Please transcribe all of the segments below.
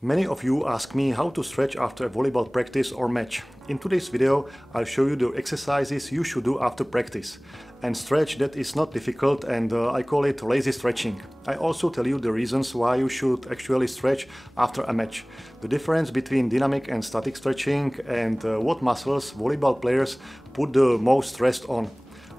Many of you ask me how to stretch after a volleyball practice or match. In today's video I'll show you the exercises you should do after practice. And stretch that is not difficult and uh, I call it lazy stretching. I also tell you the reasons why you should actually stretch after a match. The difference between dynamic and static stretching and uh, what muscles volleyball players put the most stress on.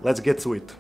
Let's get to it.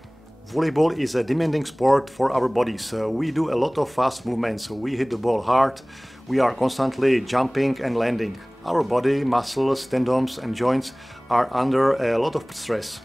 Volleyball is a demanding sport for our bodies. Uh, we do a lot of fast movements. We hit the ball hard, we are constantly jumping and landing. Our body, muscles, tendons and joints are under a lot of stress.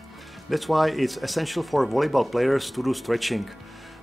That's why it's essential for volleyball players to do stretching,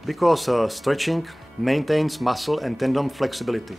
because uh, stretching maintains muscle and tendon flexibility,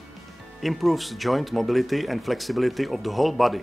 improves joint mobility and flexibility of the whole body,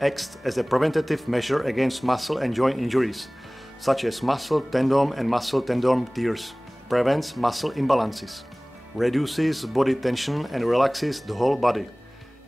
acts as a preventative measure against muscle and joint injuries, such as muscle tendon and muscle tendon tears, prevents muscle imbalances reduces body tension and relaxes the whole body,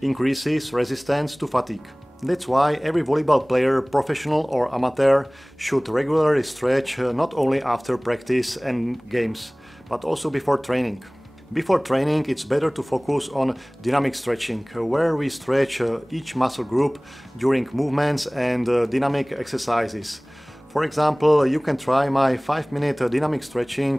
increases resistance to fatigue. That's why every volleyball player, professional or amateur, should regularly stretch uh, not only after practice and games, but also before training. Before training, it's better to focus on dynamic stretching, uh, where we stretch uh, each muscle group during movements and dynamic exercises. For example, you can try my 5 minute dynamic stretching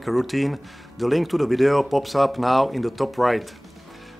routine. The link to the video pops up now in the top right.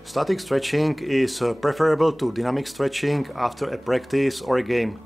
Static stretching is uh, preferable to dynamic stretching after a practice or a game.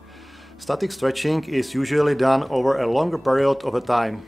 Static stretching is usually done over a longer period of a time.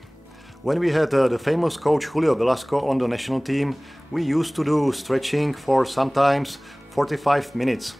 When we had uh, the famous coach Julio Velasco on the national team, we used to do stretching for sometimes 45 minutes.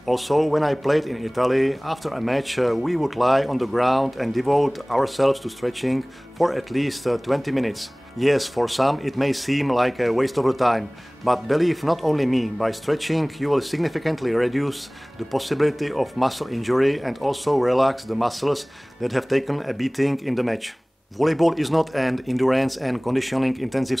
Also, when I played in Italy, after a match uh, we would lie on the ground and devote ourselves to stretching for at least uh, 20 minutes. Yes, for some it may seem like a waste of time, but believe not only me, by stretching you will significantly reduce the possibility of muscle injury and also relax the muscles that have taken a beating in the match. Volleyball is not an endurance and conditioning intensive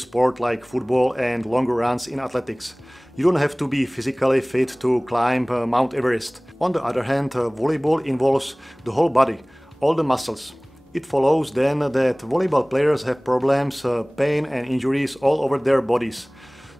sport like football and longer runs in athletics. You don't have to be physically fit to climb uh, Mount Everest. On the other hand, uh, volleyball involves the whole body, all the muscles. It follows then that volleyball players have problems, uh, pain and injuries all over their bodies.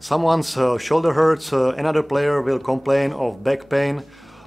Someone's shoulder hurts, another player will complain of back pain.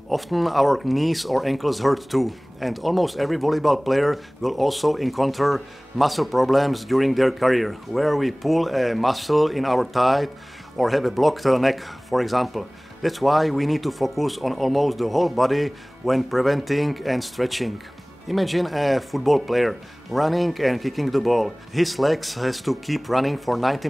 Often our knees or ankles hurt too and almost every volleyball player will also encounter muscle problems during their career, where we pull a muscle in our thigh or have a blocked neck, for example. That's why we need to focus on almost the whole body when preventing and stretching. Imagine a football player running and kicking the ball. His legs has to keep running for 90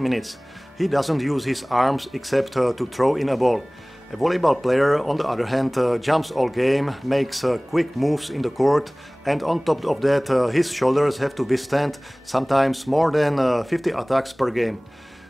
minutes. He doesn't use his arms except uh, to throw in a ball. A volleyball player, on the other hand, uh, jumps all game, makes uh, quick moves in the court, and on top of that, uh, his shoulders have to withstand sometimes more than uh, 50 attacks per game.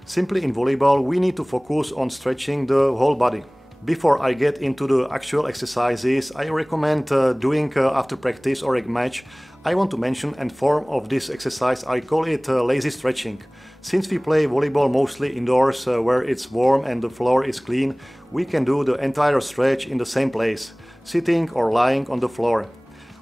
Simply in volleyball, we need to focus on stretching the whole body. Before I get into the actual exercises, I recommend uh, doing uh, after practice or a match. I want to mention and form of this exercise, I call it lazy stretching. Since we play volleyball mostly indoors uh, where it's warm and the floor is clean, we can do the entire stretch in the same place, sitting or lying on the floor.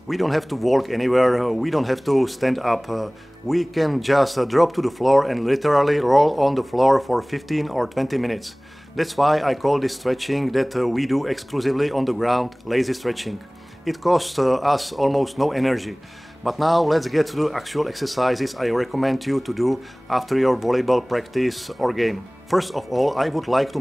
We don't have to walk anywhere, uh, we don't have to stand up. Uh, we can just uh, drop to the floor and literally roll on the floor for 15 or 20 minutes. That's why I call this stretching that uh, we do exclusively on the ground lazy stretching. It costs uh, us almost no energy. But now let's get to the actual exercises I recommend you to do after your volleyball practice or game. First of all, I would like to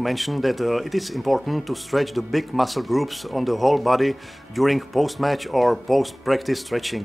mention that uh, it is important to stretch the big muscle groups on the whole body during post-match or post-practice stretching.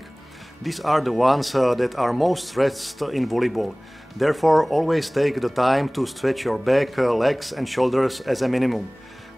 These are the ones uh, that are most stressed in volleyball. Therefore, always take the time to stretch your back, uh, legs and shoulders as a minimum.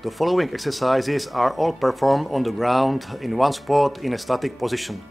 The following exercises are all performed on the ground in one spot in a static position.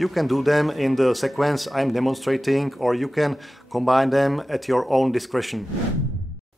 You can do them in the sequence I'm demonstrating or you can combine them at your own discretion.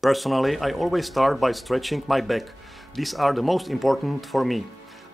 Personally, I always start by stretching my back. These are the most important for me.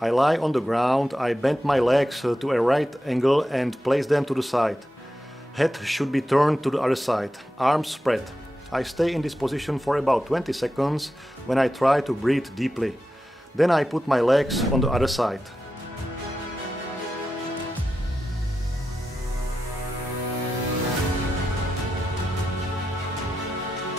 I lie on the ground, I bend my legs uh, to a right angle and place them to the side. Head should be turned to the other side, arms spread. I stay in this position for about 20 seconds when I try to breathe deeply. Then I put my legs on the other side.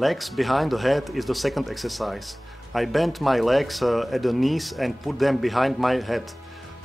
Legs behind the head is the second exercise. I bend my legs uh, at the knees and put them behind my head,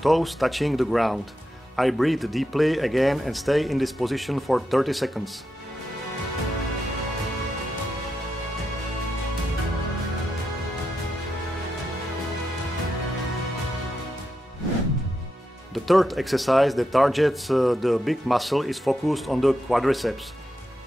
toes touching the ground. I breathe deeply again and stay in this position for 30 seconds. The third exercise that targets uh, the big muscle is focused on the quadriceps.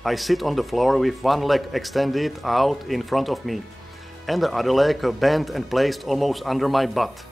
I sit on the floor with one leg extended out in front of me and the other leg uh, bent and placed almost under my butt.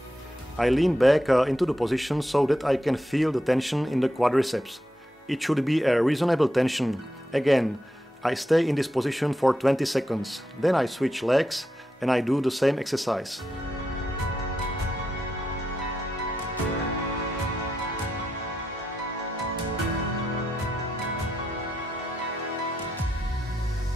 I lean back uh, into the position so that I can feel the tension in the quadriceps. It should be a reasonable tension. Again, I stay in this position for 20 seconds. Then I switch legs and I do the same exercise.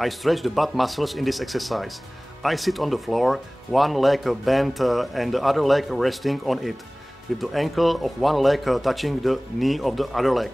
I stretch the butt muscles in this exercise. I sit on the floor, one leg bent uh, and the other leg resting on it, with the ankle of one leg uh, touching the knee of the other leg.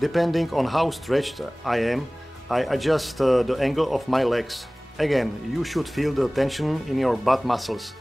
Depending on how stretched I am, I adjust uh, the angle of my legs. Again, you should feel the tension in your butt muscles,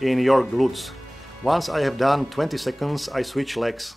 in your glutes. Once I have done 20 seconds, I switch legs.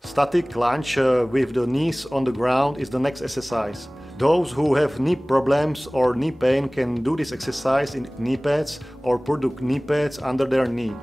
Static lunge uh, with the knees on the ground is the next exercise. Those who have knee problems or knee pain can do this exercise in knee pads or put knee pads under their knee.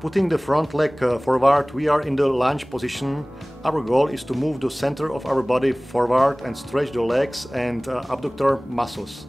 Putting the front leg uh, forward, we are in the lunge position. Our goal is to move the center of our body forward and stretch the legs and uh, abductor muscles.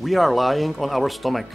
We are lying on our stomach.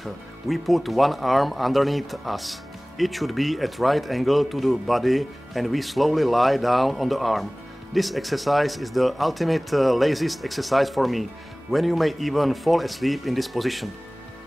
We put one arm underneath us. It should be at right angle to the body and we slowly lie down on the arm. This exercise is the ultimate uh, laziest exercise for me, when you may even fall asleep in this position.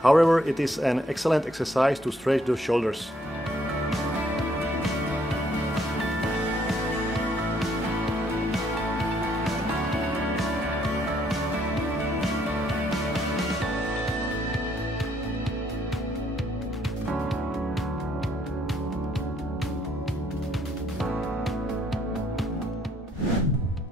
However, it is an excellent exercise to stretch the shoulders.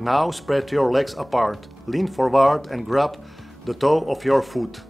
Now spread your legs apart, lean forward and grab the toe of your foot.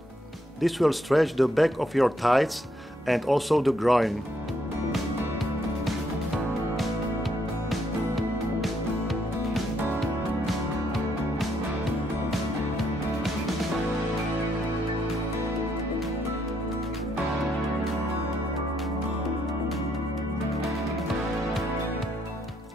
This will stretch the back of your thighs and also the groin.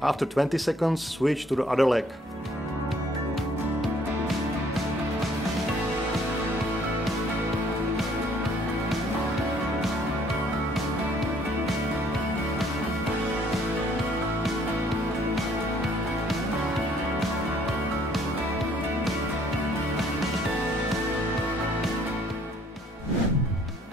After 20 seconds, switch to the other leg.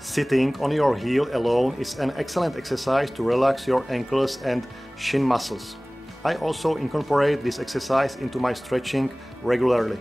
Sitting on your heel alone is an excellent exercise to relax your ankles and shin muscles. I also incorporate this exercise into my stretching regularly.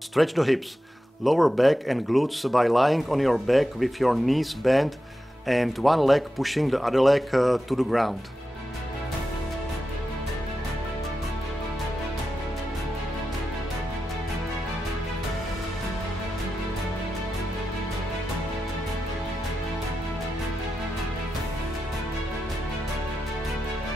Stretch the hips, lower back and glutes by lying on your back with your knees bent and one leg pushing the other leg uh, to the ground.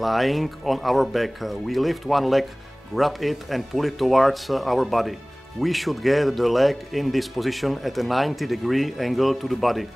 Lying on our back, uh, we lift one leg, grab it and pull it towards uh, our body. We should get the leg in this position at a 90 degree angle to the body.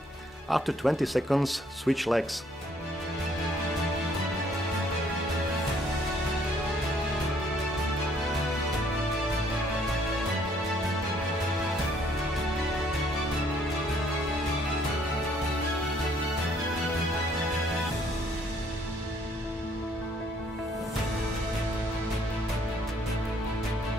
After 20 seconds, switch legs.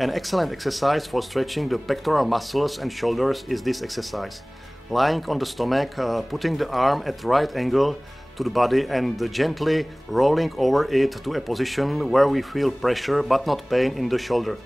An excellent exercise for stretching the pectoral muscles and shoulders is this exercise. Lying on the stomach, uh, putting the arm at right angle to the body and gently rolling over it to a position where we feel pressure but not pain in the shoulder.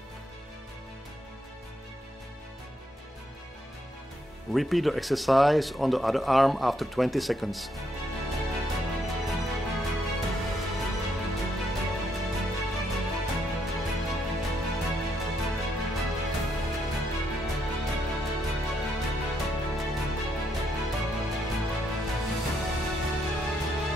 Repeat the exercise on the other arm after 20 seconds.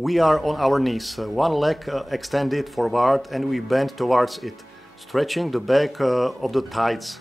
We are on our knees, uh, one leg uh, extended forward and we bend towards it, stretching the back uh, of the thighs.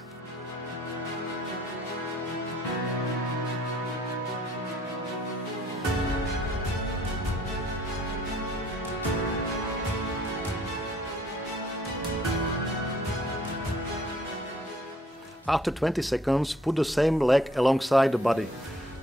After 20 seconds, put the same leg alongside the body.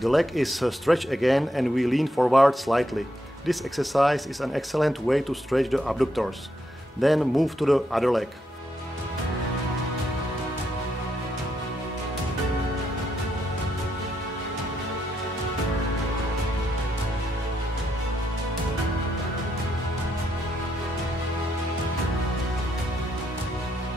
The leg is stretched again and we lean forward slightly. This exercise is an excellent way to stretch the abductors. Then move to the other leg.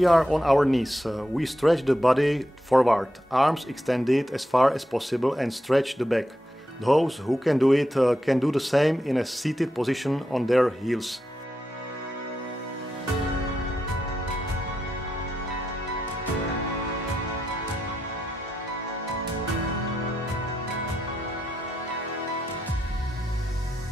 We are on our knees. Uh, we stretch the body forward, arms extended as far as possible and stretch the back. Those who can do it uh, can do the same in a seated position on their heels.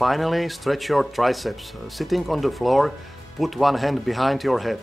Finally, stretch your triceps. Uh, sitting on the floor, put one hand behind your head.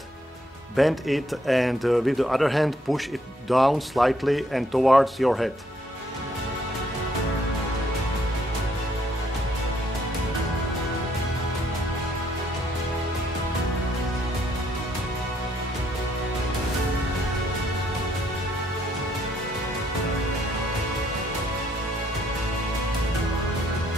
Bend it and uh, with the other hand push it down slightly and towards your head.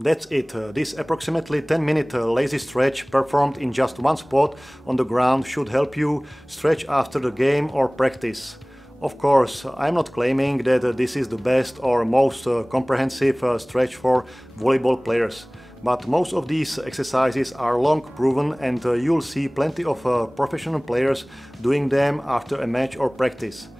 That's it. Uh, this approximately 10 minute uh, lazy stretch performed in just one spot on the ground should help you stretch after the game or practice. Of course, I'm not claiming that uh, this is the best or most uh, comprehensive uh, stretch for volleyball players. But most of these exercises are long proven and uh, you'll see plenty of professional players doing them after a match or practice.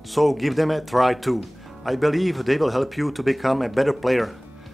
So give them a try too. I believe they will help you to become a better player.